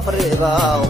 አፍሬባሆ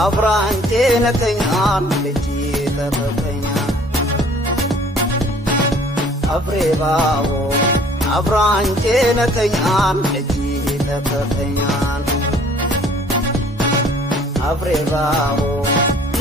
አፍራንቴ ነቀኛን ልጅ ተፈቀኛ አፍሬባሆ አፍራንቴ ነቀኛን ልጅ ተፈቀኛን አፍሬባሆ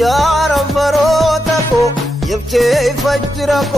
ያረፈሮ ተኮ ይብቼ ይፈጅረኮ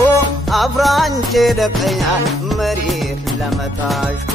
አፍራንቼ ደቀኛን መሬት ለመታሽኮ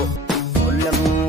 ላያን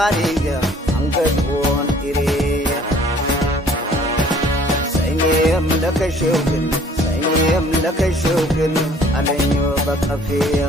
ದಾರಿಗೆ ಅಂಗದ್ವೋನ್ ಇರೇ ಸೈನ್ಯಂ ಲಕ ಶೋಕನ್ ಸೈನ್ಯಂ ಲಕ ಶೋಕನ್ ಅಲಯ್ಯೋ ಬಕಫಿಯ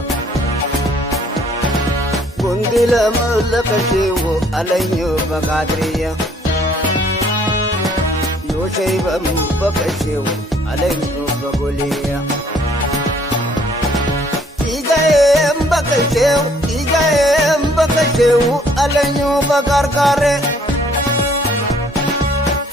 ಗುಂದಿಲ ಮಲ್ಲಕ ಶಿವು ಅಲಯ್ಯೋ ಬಕಾದ್ರಿಯ ಯೋಶೈವ ಮುಬ್ಬಕ ಶಿವು ಅಲಯ್ಯೋ ಬಗುಲಿಯ በከሼው አለኙ በቃርቃሬ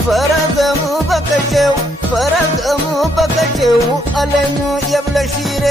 ፈረዘሙ በከሼው ፈረዘሙ በከሼው አለኙ የብለሺሬ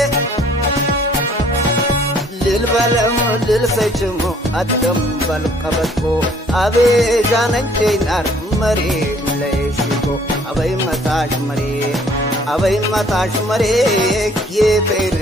ልልበለም ልልሰችሙ አደም በልቀበትኮ አቤዣነንቼናር መሬ ለሽኮ አበይ መታሽ መሬ አበይ መታሽ መሬ ጎሬ